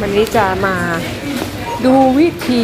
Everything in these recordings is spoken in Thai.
วันนี้จะมาดูวิธี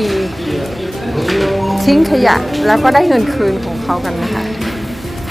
ทิ้งขยะแล้วก็ได้เงินคืนของเขากันนะคะ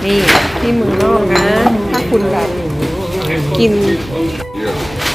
นี่ที่เมืองนอกนะ ถ้าคุณแบบกิน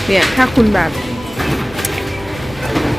เนี่ย ถ้าคุณแบบ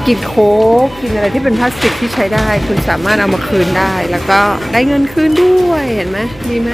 กินโค้กกินอะไรที่เป็นพลาสติกที่ใช้ได้ คุณสามารถเอามาคืนได้ แล้วก็ได้เงินคืนด้วยเห็นไหมดีไหม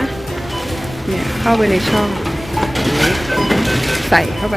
เนี่ยเข้าไปในช่อง ใส่เข้าไป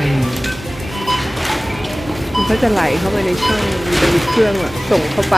ก็จะไหลเข้าไปในช่องมันจะมีเครื่องแบบส่งเข้าไป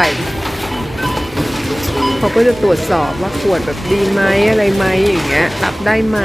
เขาก็จะตรวจสอบว่าขวดแบบดีไหมอะไรไหมอย่างเงี้ยรับได้ไหม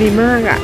ดีมากอะ่ะ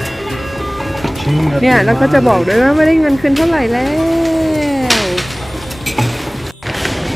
เนี่ยแล้วก็จะบอกด้วยว่าไม่ได้เงินคืนเท่าไหร่แล้ว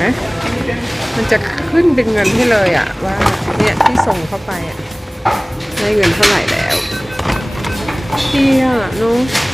นะมันจะขึ้นเป็นเงินให้เลยอะว่าเนี่ยที่ส่งเข้าไปอะได้เงินเท่าไหร่แล้วดีอะเนาะเห็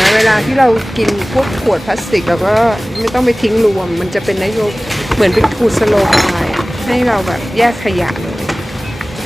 นไหมเวลาที่เรากินพวกขวดพลาสติกเราก็ไม่ต้องไปทิ้งรวม มันจะเป็นนโยบเหมือนเป็นขูสโลบายให้เราแบบแยกขยะเลย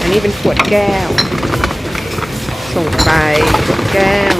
อันนี้เป็นขวดแก้ว ส่งไปขวดแก้ว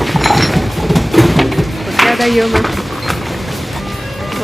ขวดแก้วได้เยอะไหมเอ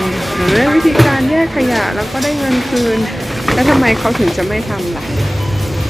อหรือวิธีการแยกขยะแล้วก็ได้เงินคืน แล้วทำไมเขาถึงจะไม่ทำล่ะ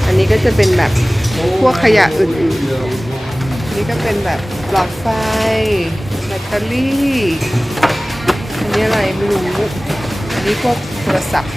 อันนี้ก็จะเป็นแบบพวกขยะอื่นๆอันนี้ก็เป็นแบบ หลอดไฟแบตเตอรี่อันนี้อะไรไม่รู้อันนี้พวกโทรศัพท์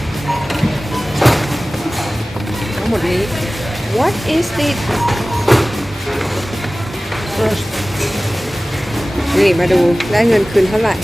ทั้งหมดนี้ What is it นี่มาดูได้เงินคืนเท่าไหร่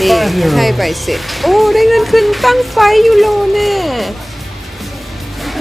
นี่ให้ใบเสร็จ โอ้ ได้เงินคืนตั้งไฟยูโรแน่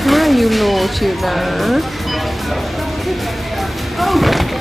ห้ายูโรชิวนะ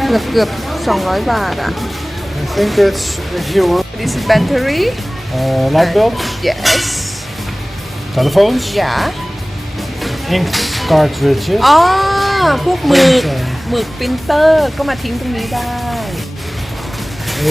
เกือบเกือบสองร้อยบาทอ่ะ I think it's if you want This is battery uh, light bulbs, yes telephones, yeah ink cartridges. อ๋อ พวกหมึก ใช่ หมึกปรินเตอร์ก็มาทิ้งตรงนี้ได้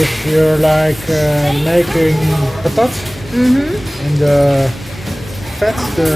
If you're like uh, making patat Mm-hmm. in the fat, the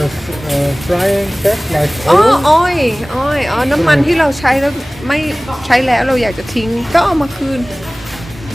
uh, frying fat, like อ๋อ oil, อ้อย อ้อย อ๋อ น้ำมันที่เราใช้แล้วไม่ใช้แล้วเราอยากจะทิ้งก็เอามาคืน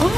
อ๋อ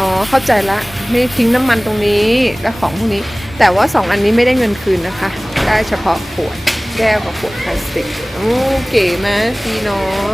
อ๋อ เข้าใจละ ไม่ทิ้งน้ำมันตรงนี้ และของพวกนี้ แต่ว่าสองอันนี้ไม่ได้เงินคืนนะคะ ได้เฉพาะขวดแก้วกับขวดพลาสติก โอ้ เก๋ไหมดีเนาะ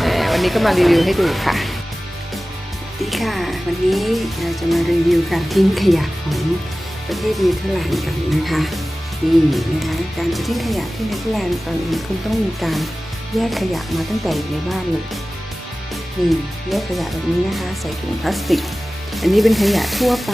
แหมวันนี้ก็มารีวิวให้ดูค่ะสวัสดีค่ะ วันนี้เราจะมารีวิวการทิ้งขยะของ ประเทศเนเธอร์แลนด์กันนะคะนี่นะคะการจะทิ้งขยะที่เนเธอร์แลนด์ตอนนี้คุณต้องมีการแยกขยะมาตั้งแต่อยู่ในบ้านเลยนี่แยกขยะแบบนี้นะคะ ใส่ถุงพลาสติก อันนี้เป็นขยะทั่วไป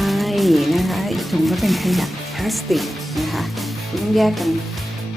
นะคะ อีกถุงก็เป็นขยะพลาสติกนะคะคุณต้องแยกกัน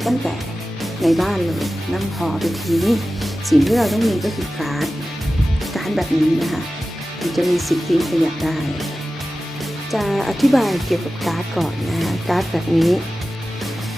ตั้งแต่ในบ้านเลยนำพอไปทิ้สิ่งที่เราต้องมีก็คือการ์ดการ์ดแบบนี้นะคะถึงจะมีสิทธิ์ทิ้งขยะได้ จะอธิบายเกี่ยวกับการ์ดก่อนนะคะการ์ดแบบนี้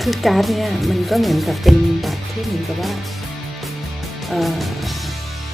คือการ์ดเนี่ยมันก็เหมือนกับเป็นบัตรที่เหมือนกับว่า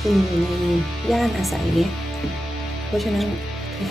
คุณอยู่ในย่านอาศัยเนี่ยเพราะฉะนั้น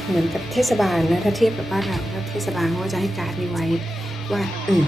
เหมือนกับเทศบาลนะถ้าเทียบกับบ้านเราถ้าเทศบาลเขาจะให้การ์ดนี้ไว้ว่าเออ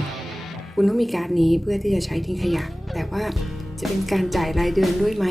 คุณต้องมีการ์ดนี้เพื่อที่จะใช้ทิ้งขยะ แต่ว่าจะเป็นการจ่ายรายเดือนด้วยไหม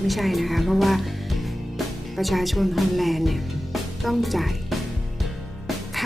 ไม่ใช่นะคะ เพราะว่าประชาชนฮอลแลนด์เนี่ยต้องจ่าย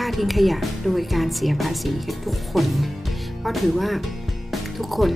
ค่าทิ้งขยะโดยการเสียภาษีกันทุกคน เพราะถือว่าทุกคน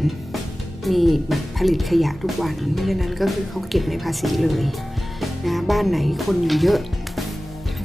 มีแบบผลิตขยะทุกวัน เพราะฉะนั้นก็คือเขาเก็บในภาษีเลยนะบ้านไหนคนอยู่เยอะ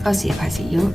ก็เสียภาษีเยอะ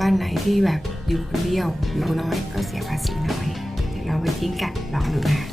บ้านไหนที่แบบอยู่คนเดียวอยู่น้อยก็เสียภาษีน้อย เดี๋ยวเราไปทิ้งกันลองดูนะ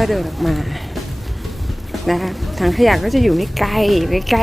ก็เดินออกมานะคะถังขยะก็จะอยู่ไม่ไกลไม่ใกล้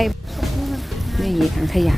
นี่ถังขยะ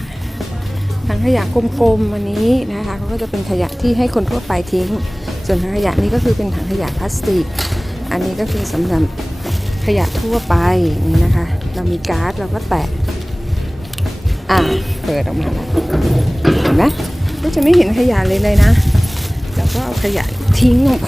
ถังขยะกลมๆอันนี้นะคะเขาก็จะเป็นขยะที่ให้คนทั่วไปทิ้ง ส่วนถังขยะนี้ก็คือเป็นถังขยะพลาสติก อันนี้ก็คือสำหรับขยะทั่วไปนี่นะคะ เรามีการ์ดเราก็แตะอ่าเปิดออกมาแล้วเห็นไหมก็จะไม่เห็นขยะเลยเลยนะเราก็เอาขยะทิ้งลงไป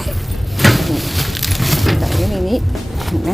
นี้เห็นไหม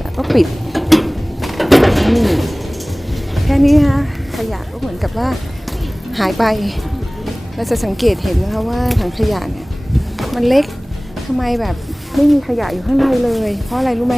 แล้วก็ปิดนี่แค่นี้ฮะขยะก็เหมือนกับว่าหายไป เราจะสังเกตเห็นนะคะว่าถังขยะเนี่ยมันเล็กทำไมแบบไม่มีขยะอยู่ข้างในเลย เพราะอะไรรู้ไหม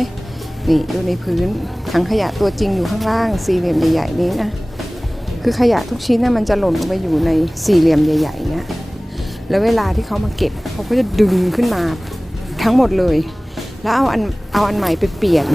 นี่ดูในพื้นถังขยะตัวจริงอยู่ข้างล่างสี่เหลี่ยมใหญ่ ๆ นี้นะคือขยะทุกชิ้นน่ะมันจะหล่นลงไปอยู่ในสี่เหลี่ยมใหญ่ ๆ เนี้ยแล้วเวลาที่เขามาเก็บเขาก็จะดึงขึ้นมาทั้งหมดเลย แล้วเอาอันเอาอันใหม่ไปเปลี่ยน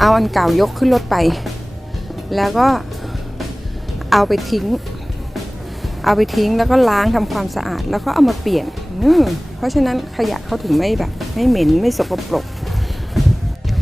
เอาอันเก่ายกขึ้นรถไป แล้วก็เอาไปทิ้ง เอาไปทิ้งแล้วก็ล้างทำความสะอาด แล้วก็เอามาเปลี่ยนเพราะฉะนั้นขยะเขาถึงไม่แบบไม่เหม็นไม่สกปรก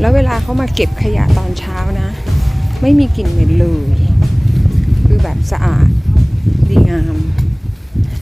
แล้วเวลาเขามาเก็บขยะตอนเช้านะ ไม่มีกลิ่นเหม็นเลย คือแบบสะอาดดีงาม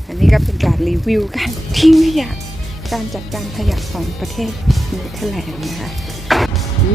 อันนี้ก็เป็นการรีวิวการทิ้งขยะ การจัดการขยะของประเทศเนเธอร์แลนด์นะคะ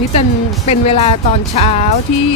นี่เป็นเป็นเวลาตอนเช้าที่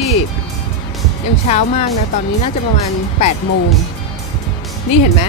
ยังเช้ามากนะตอนนี้น่าจะประมาณ 8 โมง นี่เห็นไหม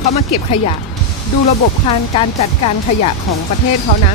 เขามาเก็บขยะ ดูระบบการการจัดการขยะของประเทศเขานะ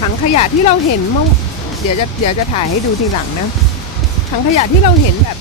ถังขยะที่เราเห็นเมื่อเดี๋ยวจะเดี๋ยวจะถ่ายให้ดูทีหลังนะถังขยะที่เราเห็นแบบ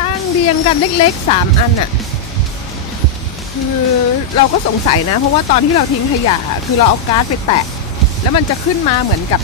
ตั้งเรียงกันเล็กๆสามอันอะ คือเราก็สงสัยนะ เพราะว่าตอนที่เราทิ้งขยะ คือเราเอาก๊าซไปแตะ แล้วมันจะขึ้นมาเหมือนกับ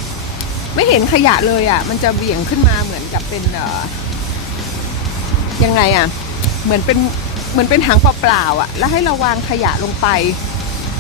ไม่เห็นขยะเลยอะ่ะ มันจะเบี่ยงขึ้นมาเหมือนกับเป็นเอ่อยังไงอะ่ะ เหมือนเป็นเหมือนเป็นถังเปล่าๆอะ่ะ แล้วให้เราวางขยะลงไป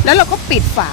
แล้วเราก็ปิดฝา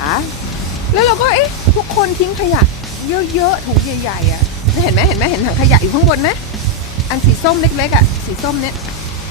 แล้วเราก็เอ๊ะทุกคนทิ้งขยะ เยอะๆถุงใหญ่ๆอะ่ะเห็นไหมเห็นไหมเห็นถังขยะอยู่ข้างบนไหมอันสีส้มเล็กๆอะ่ะสีส้มเนี้ย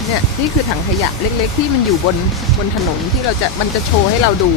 เนี่ยนี่คือถังขยะเล็ก ๆ ที่มันอยู่บนบนถนนที่เราจะมันจะโชว์ให้เราดู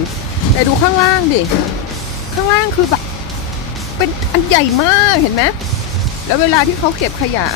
แต่ดูข้างล่างดิข้างล่างคือแบบเป็นอันใหญ่มากเห็นไหมแล้วเวลาที่เขาเก็บขยะ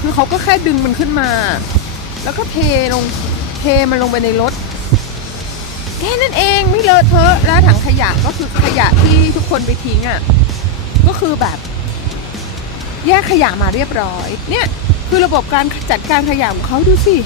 คือเขาก็แค่ดึงมันขึ้นมา แล้วก็เทลงเทมันลงไปในรถแค่นั้นเองไม่เลอะเทอะแล้วถังขยะก็คือขยะที่ทุกคนไปทิ้งอะก็คือแบบ แยกขยะมาเรียบร้อย เนี่ย คือระบบการจัดการขยะของเขาดูสิ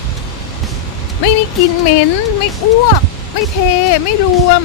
ไม่มีกลิ่นเหม็น ไม่อ้วก ไม่เท ไม่รวม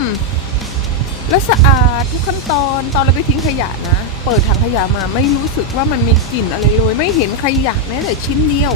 และสะอาดทุกขั้นตอนตอนเราไปทิ้งขยะนะ เปิดถังขยะมาไม่รู้สึกว่ามันมีกลิ่นอะไรเลย ไม่เห็นขยะแม้แต่ชิ้นเดียว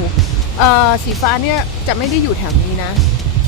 สีฟ้าเนี่ยจะไม่ได้อยู่แถวนี้นะ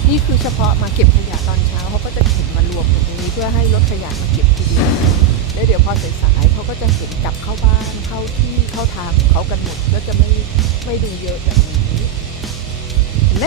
นี่คือเฉพาะมาเก็บขยะตอนเช้าเขาก็จะเข็นมารวมตรงนี้เพื่อให้รถขยะมาเก็บทีเดียว แล้วเดี๋ยวพอสายๆเขาก็จะเข็นกลับเข้าบ้านเข้าที่เข้าทางของเขากันหมดก็จะไม่ไม่ดูเยอะแบบนี้เห็นไหม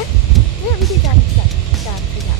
เนี่ยวิธีการจัดการขยะ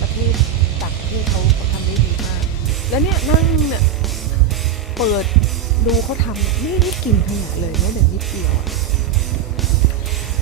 ประเทศต่างประเทศเขาเขาทำได้ดีมาก แล้วเนี่ยนั่งเนี่ยเปิดดูเขาทำเนี่ยไม่ได้กลิ่นขยะเลยแม้แต่นิดเดียวอะ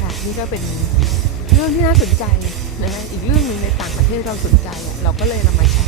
ค่ะนี่ก็เป็นเรื่องที่น่าสนใจนะฮะอีกเรื่องหนึ่งในต่างประเทศเราสนใจอะเราก็เลยนำมาแชร์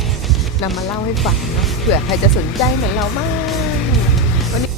นำมาเล่าให้ฟังเนาะเผื่อใครจะสนใจเหมือนเรามากวันนี้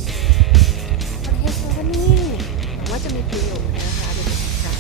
ประเทศเยอรมนีหวังว่าจะมีประโยชน์นะคะเป็กา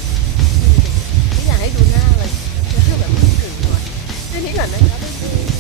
ที่อยากให้ดูหน้าเลยเพื่อแบบไม่ถึงหน่อยเรื่องนี้ก่อนนะคะบ๊ายบา